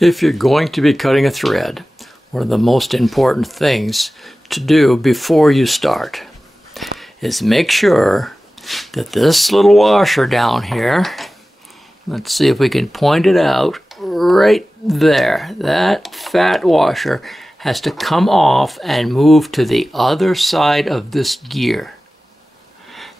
If you're going to be cutting a thread, one of the most important things to do before you start is make sure that this little washer down here, let's see if we can point it out, right there, that fat washer has to come off and move to the other side of this gear.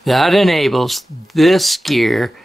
That enables this gear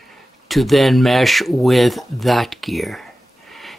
to then mesh with that gear.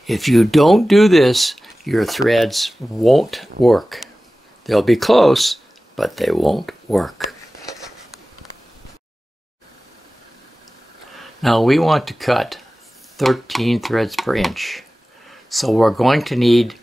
If you don't do this, your threads won't work. They'll be close, but they won't work. Now we want to cut 13 threads per inch. So we're going to need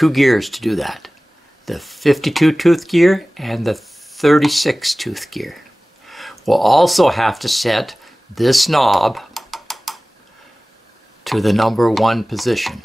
two gears to do that. The 52 tooth gear and the 36 tooth gear. We'll also have to set this knob to the number one position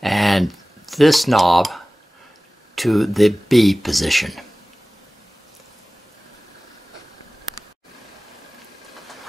and this knob to the B position.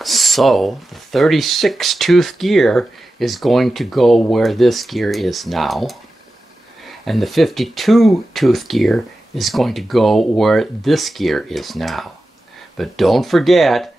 So the 36 tooth gear is going to go where this gear is now and the 52 tooth gear is going to go where this gear is now. But don't forget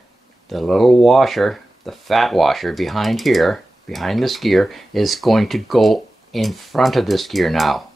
the little washer, the fat washer behind here behind this gear is going to go in front of this gear now.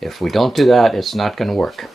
If we don't do that, it's not going to work.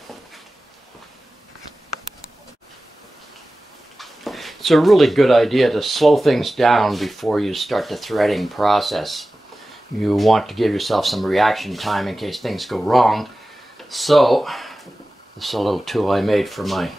It's a really good idea to slow things down before you start the threading process. You want to give yourself some reaction time in case things go wrong. So, this is a little tool I made for my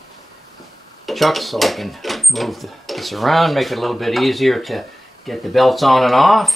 chuck so I can move this around, make it a little bit easier to Get the belts on and off.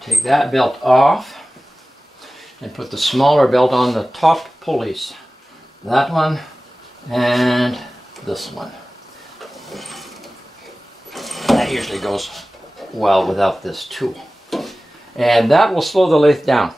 Take that belt off and put the smaller belt on the top pulleys. That one and this one. That usually goes well without this tool. And that will slow the lathe down.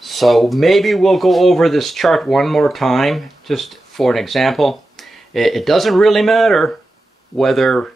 So maybe we'll go over this chart one more time, just for an example. It, it doesn't really matter whether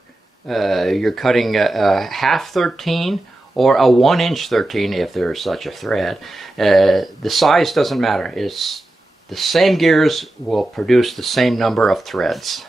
uh, you're cutting a, a, half 13 or a one inch 13 if there is such a thread. Uh, the size doesn't matter. It's the same gears will produce the same number of threads.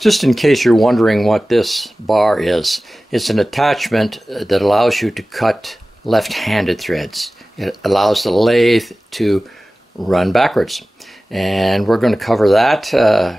Just in case you're wondering what this bar is, it's an attachment that allows you to cut left-handed threads. It allows the lathe to run backwards. And we're going to cover that uh,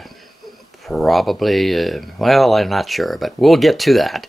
probably, uh, well, I'm not sure, but we'll get to that.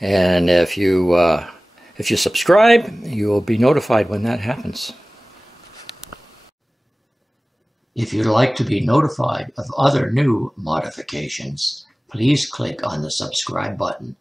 And if you, uh, if you subscribe, you will be notified when that happens. If you'd like to be notified of other new modifications, please click on the subscribe button.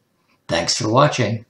Thanks for watching.